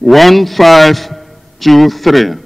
1523.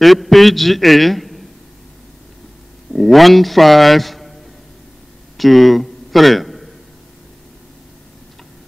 APGA 1523.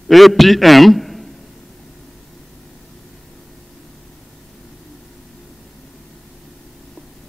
APM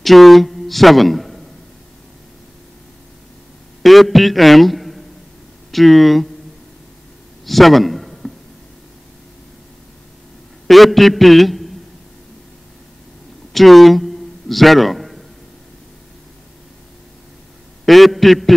two seven. APM two seven. APP two zero. APP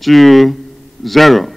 two zero.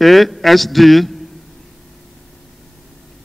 ASD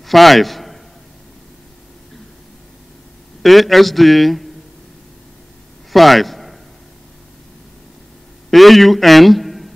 five. ASD five. AUN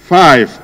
five.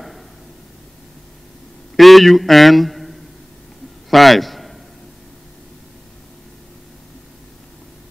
AUN five.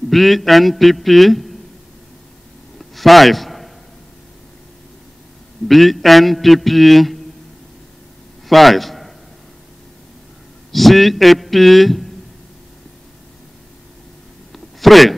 BNPP five. BNPP five. CAP three.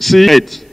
C eight.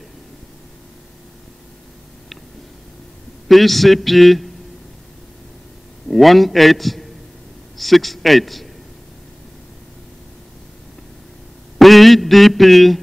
PCP one eight six eight. PDP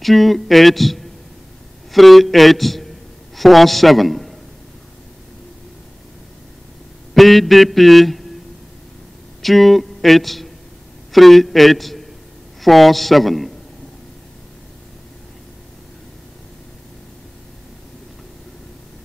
two eight three eight four seven. PDP two eight three eight four seven.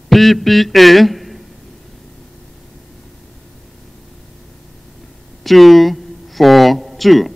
PPA two four two.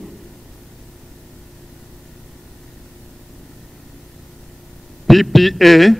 PPA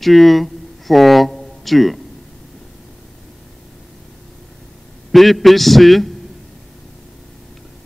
two four two. PPC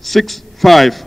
six five.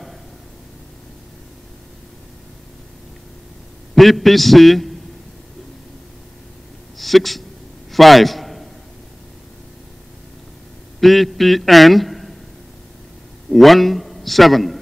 PPC six five. PPN one seven.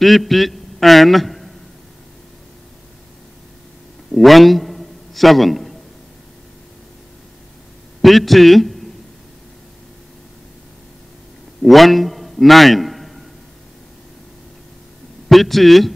PPN one seven. PT one nine. PT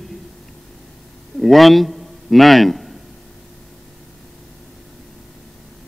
one nine.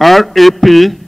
RAP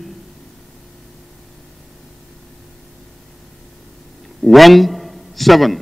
one seven.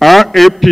RAP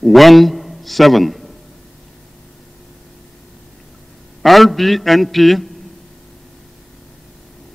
one seven. RBNP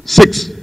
six.